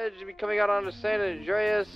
Edge, be coming out onto San Andreas.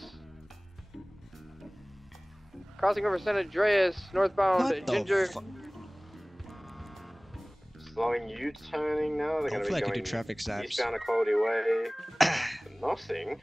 Crossing over San Andreas, northbound What Ginger. Slowing U turning now. They're going to Hopefully I be can do going traffic stops. eastbound Equality Way. Nothing.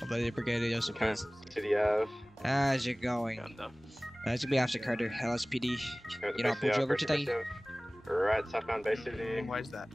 Hopefully the brigade does some Okay. peace. City Ave. How's it going? Ganda. Uh, it's gonna be Officer Carter, LSPD. You know, Bay City pulled you over today? Right, southbound Bay City. Why is that?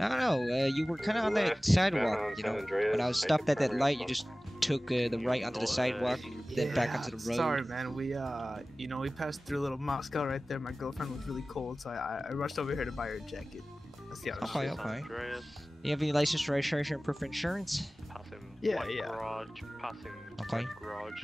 I don't know, uh, you were kind of on that sidewalk, you know. Andreas, When I was stopped at that light, you just took uh, the right onto the sidewalk, then back onto the road. Sorry, man. We uh, you know, we passed through a little Moscow right there. My girlfriend was really cold, so I I- I rushed over here to buy her a jacket. That's the honest Okay, okay. Andreas, You have any license, registration, and proof of insurance? passing Yeah, white yeah. garage, passing Okay. red garage.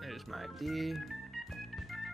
There's my ID.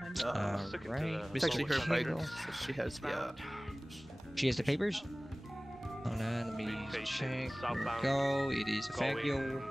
And uh, Uh, stick it to right. it's actually her Mr. bike, so she has the uh, She has the papers? Oh no, let me check. There go. It is a Faggio.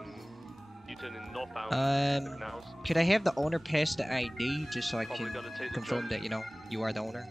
You turn in northbound. Um, could I have the owner pass the ID just so I can gotta take the confirm that you know you are the owner?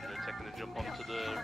They're taking a jump onto the.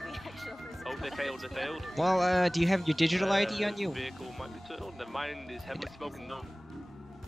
Oh, they failed. They failed. Well, uh, do you have your digital ID Uh, on you? Vehicle might be totaled. The mine is heavily smoking. No.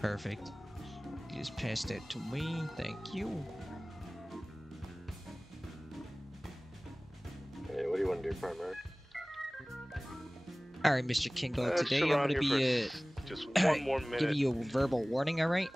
Perfect. Just pass that to me. Thank you. Do you want to do, primary? All right, Mr. Kingo. Uh, Today chill I'm gonna be uh, s- Just one more minute. giving you a verbal warning. All right.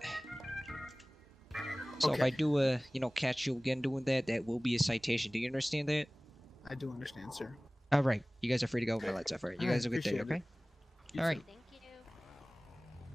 So if I do, uh, you know, catch you again doing that, that will be a citation. Do you understand that? I do understand, sir. All right. You guys are free to go. My lights off. All right. You All guys right, have a good day. appreciate Okay. it. You All too. right.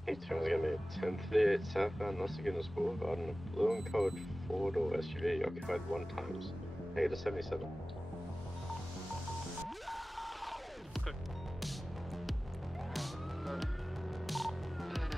Hey, turns gonna be 1038 southbound Los Angeles Boulevard in a blue and code four door SUV occupied one times. Hey, 77.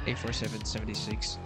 Eight four seven seventy six.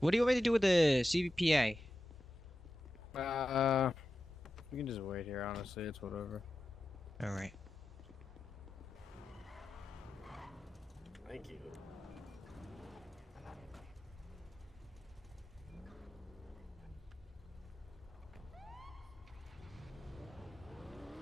What do you want me to do with the CVPA? Uh, we can just wait here. Honestly, it's whatever. All right. Thank you.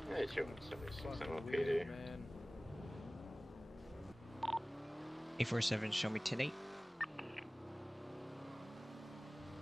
Hey, sure, 76 NYPD. Man. Eight four seven. Show me ten eight.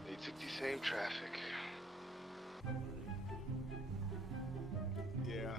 They took the same traffic. Yeah.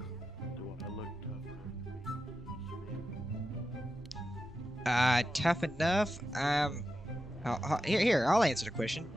Uh, tough enough. Um, I'll, I'll- here, here. I'll answer the question.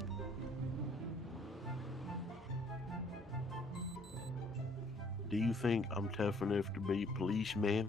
Do you think I'm tough enough to be a policeman?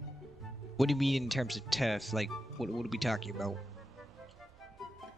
What do you mean in terms of tough? Like, what, what are we talking about?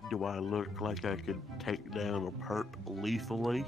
Do I look like I could take down a perp lethally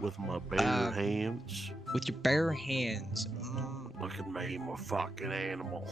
with my bare Um, hands? With your bare hands. Mm, Look at me, I'm a fucking animal.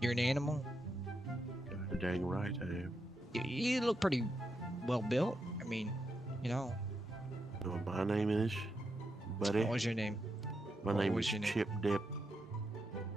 you're an animal. Dang right I am. You, you look pretty well built. I mean, you know. You know what my name is, buddy? What was your name? my what name was is your name? Chip Dip.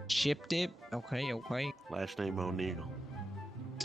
Chip Dip. Okay, okay, Last name O'Neill.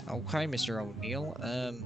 okay, Mr. O'Neill. Um,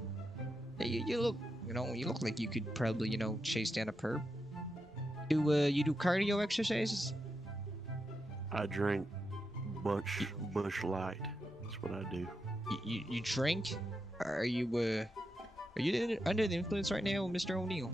you, you look, you know, you look like you could probably, you know, chase down a perp. Do uh, you do cardio exercises? I drink bunch Busch Light. That's what I do. You, you, you drink? Are you uh, are you under the influence right now, Mr. O'Neill?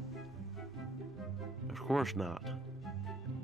Of course not.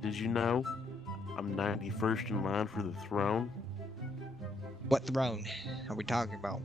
Did you know I'm 91st in line for the throne? What throne are we talking about?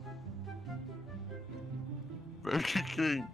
Burger King.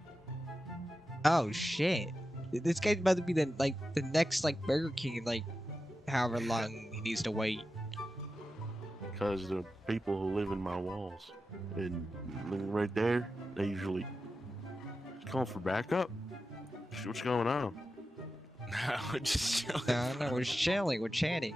Oh shit! This guy's about to be the like the next like Burger King like however long he needs to wait. because the people who live in my walls and look right there they usually calling for backup what's going on No, just chilling. No, no, we're chilling, we're chatting.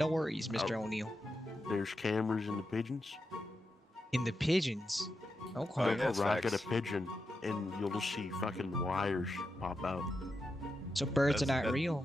No worries, oh. Mr. O'Neill. There's cameras in the pigeons In the pigeons. Oh, okay. Oh, yeah, Throw a that's rock at a pigeon and you'll just see fucking wires pop out So birds are not that- real.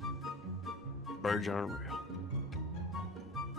birds aren't real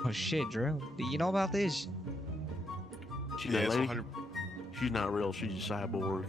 Oh shit, Drew. Do you know about this? see Yeah, lady 100 she's not real she's a cyborg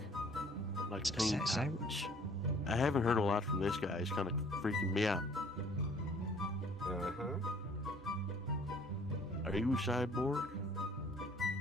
like C- Teen cy- cy- Titans I haven't heard a lot from this guy. He's kind of freaking me out. Are you a cyborg?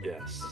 Yes.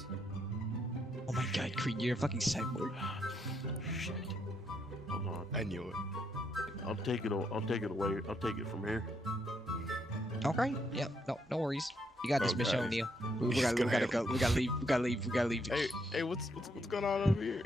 Oh my god, Creed, you're a fucking cyborg. Shit. Hold on. I knew it. I'll take it. o- I'll take it away. I'll take it from here. Okay. Yeah. No. No worries. You got this, Michelle Okay. O'Neill. We, we gotta, we gotta go. We gotta leave. We gotta leave. We gotta leave. Hey, hey, what's what's what's going on over here?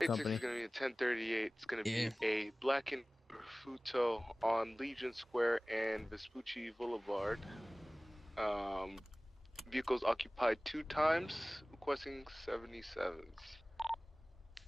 It's Company. gonna be a 1038. It's gonna Yeah. be a blackened Futo on Legion Square and Vespucci Boulevard. Um, vehicles occupied two times, requesting 77s.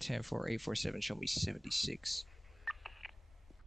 Ten four eight four seven. Show me seventy six.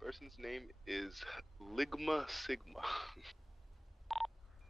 Person's name is Ligma Sigma.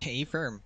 Hey, firm.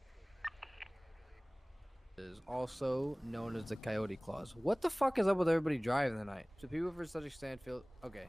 Is also known as the Coyote Claws. What the fuck is up with everybody driving tonight? So people for such extent feel okay.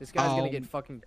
This guy's gonna get Um, fucking.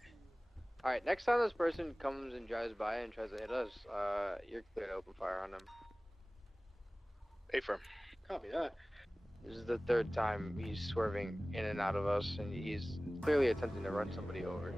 All right, next time this person comes and drives by and tries to hit us, uh, you're clear to open fire on them. A firm. Copy that. This is the third time he's swerving in and out of us, and he's clearly attempting to run somebody over.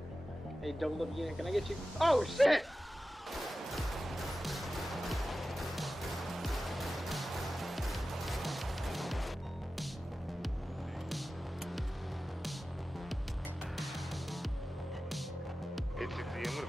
Hey, double up unit, can I get you? Oh shit!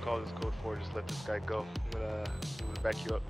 Call this code four. Just let this guy go. I'm gonna, I'm gonna back you up.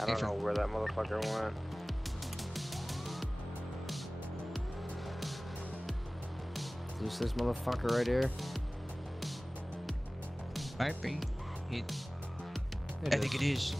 I don't know where that motherfucker went. Is this motherfucker right here? Might be. It, It I think it is.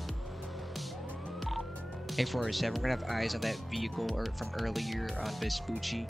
Eight four seven. We're gonna have eyes on that vehicle or from earlier on Vespucci.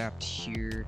Stopped here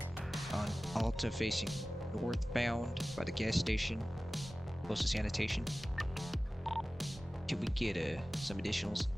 on Alta facing northbound by the gas station, close to sanitation. Till we get uh, some additionals.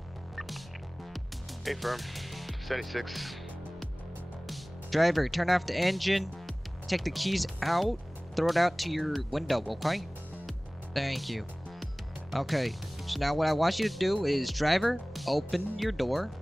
A firm. 76. Driver, turn off the engine, take the keys out, throw it out to your window, okay? Thank you. Okay, so now what I want you to do is, driver, open your door,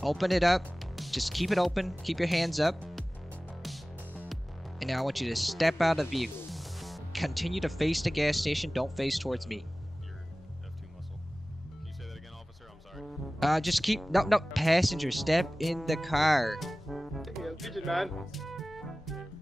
open it up, just keep it open, keep your hands up. And now I want you to step out of the vehicle. Continue to face the gas station, don't face towards me. Your F2 muscle. Can you say that again, officer? I'm sorry. Uh, just keep, no, no, passenger, step in the car.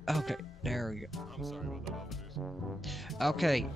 Okay, there we go. I'm sorry about that, officers. Okay,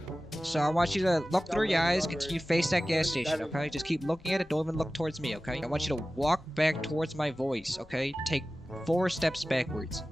so I want you to look through your eyes, continue to face that gas station, okay? Just keep looking at it, don't even look towards me, okay? I want you to walk back towards my voice, okay? Take four steps backwards.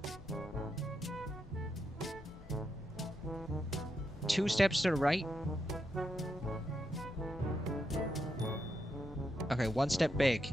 Two steps to the right. Okay, one step back.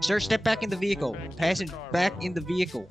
Sir, step back in the vehicle. Passenger, back in the vehicle.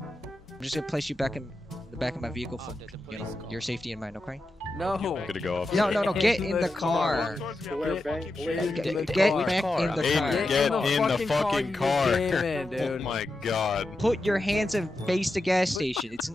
I'm just gonna place you back in the back of my vehicle for you know your safety in mind, okay? No. Good to go, officer. No, no, no. Get in the car. Get, Get, get, get back in the Hey, car. get in the fucking car. Oh my god. Put your hands and face the gas station. It's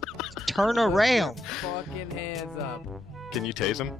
turn around. Fucking hands up. Can you tase him?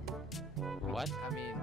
What? I mean,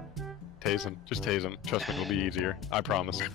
Tase him. Just tase him. Trust me, it'll be easier. I promise.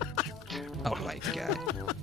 Oh my god.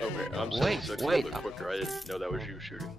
Okay, I'm Wait, 76 a wait. little quicker. I didn't know that was you shooting.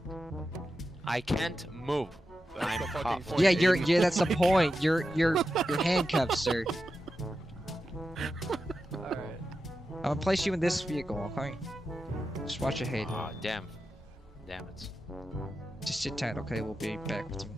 I can't move. That's I'm the fucking point. Yeah, you're yeah. That's the point. You're you're you're handcuffed, sir. alright. I'm gonna place you in this vehicle, okay? Just watch your head. Oh, damn. Damn it. Just sit tight, okay? We'll be back with you.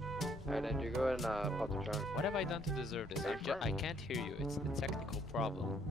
Alright, Andrew, go ahead and uh, pop the trunk. What have I done to deserve this? I'm I can't hear you. It's a technical problem.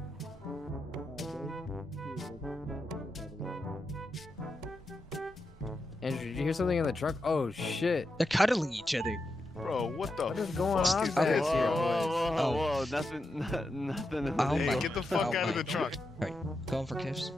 Andrew, did you hear something in the truck? Oh shit. They're cuddling each other. Bro, what the What is going fuck on is back this? here, Whoa, boys? whoa, Oh. whoa, whoa, nothing, nothing. Oh hey, my- get the fuck oh out of the truck. All right, Going for kiss.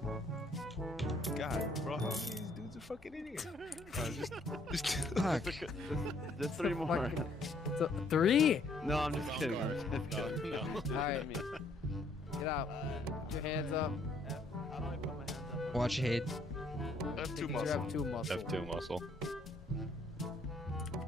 God, bro, how many of these dudes are fucking in here? Uh, just, just, Fuck. just three more. Fucking- Th- three? No, I'm just kidding. I'm just kidding. no. Alright. Get out. Put your hands up. Watch your head. F2 Take your muscle. F2 muscle. F2 muscle.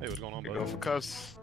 Hey, what's going on, You bud? go for cuffs.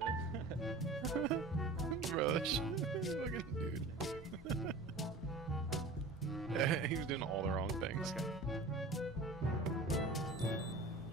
Rush. Fucking dude. he was doing all the wrong things.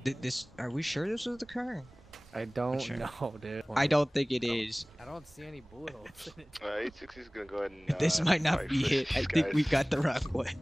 Th- This, are we sure this was the car? I don't Sure. know, dude. I don't think it is. I don't see any bullet holes in it. Uh, 860 gonna go ahead and. This uh, might not be for it. I these think we got the wrong way.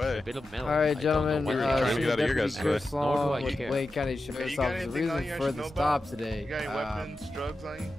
Don't know gentlemen. where You're you're Uh, trying to going. get out of your guys' Chris Nor do I Long with care. Blaine County Yeah, Sheriff's you got Office. The reason for the stop about? today. You got any um, weapons, drugs on you?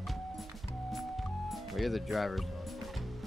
Well, you're the drivers. so-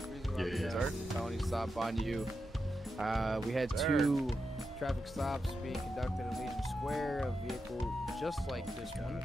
The reason why Yeah, we yeah. got Felony stop on you. Uh, we had Sir. two traffic stops being conducted in Legion Square. A vehicle just like this one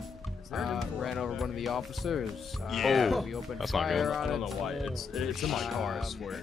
uh, ran over one of the officers. Uh, Yeah. we opened That's not good. on I don't know why. It's it's in my car. I Um, swear.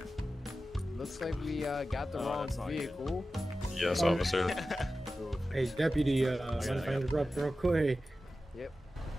Looks like we uh, got the Oh, wrong that's not good. vehicle. Yes, Oh. officer. Hey, deputy, uh, Yeah, mind if I yeah. interrupt real quick?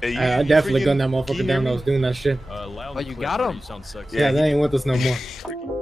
Hey, you, I, I definitely freaking- gunned that motherfucker down that me? was doing that shit. Uh, loud Oh, you clear, got buddy. him? You sound sexy. Yeah, Yeah, they ain't with us no more. Freaking